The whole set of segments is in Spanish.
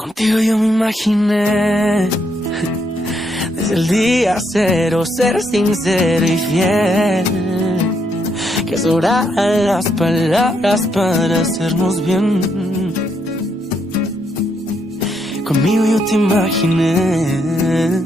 Contigo yo me imaginé desde el día cero ser sincero y fiel. Que sobraran las palabras para hacernos bien. Conmigo yo te imaginé.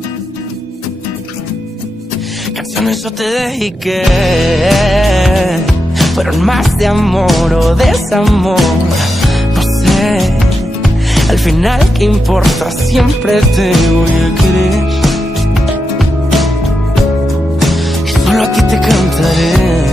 Canciones yo te dediqué. Fueron más de amor o desamor. No sé. Al final, ¿qué importa? Siempre te voy a querer. Y solo a ti te cantaré.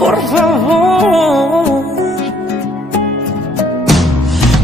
Por favor.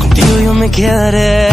Contigo yo me quedaré.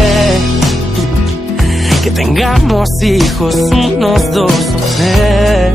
Que tengamos hijos, unos dos o tres.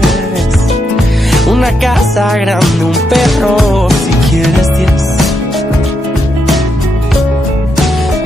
Una casa grande, un perro, si quieres diez.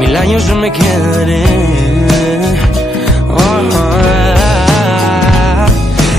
Mil años yo me quedaré.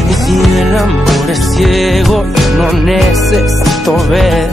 Y si el amor es ciego, no necesito ver.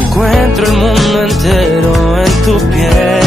Encuentro el mundo entero en tu piel.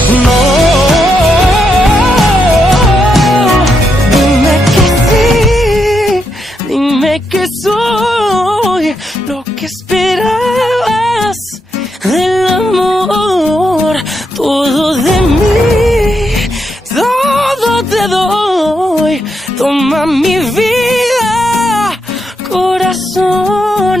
Corazón,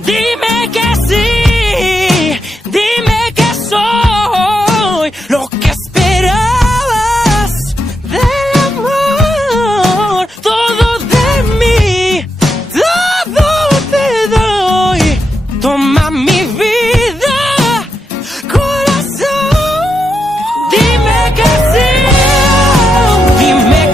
dime que